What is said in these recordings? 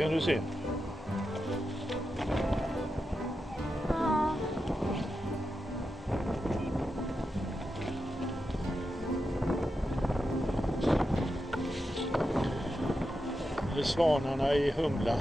kan du se. Eller svanarna i Humla.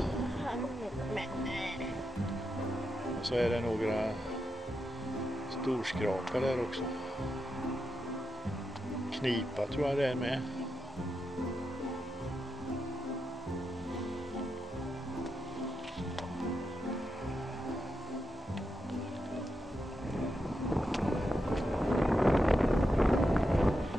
Och så är det några storskrapar där också. Knipa tror jag det är med.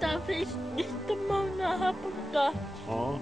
That face is the moon that hapon ka. Oo.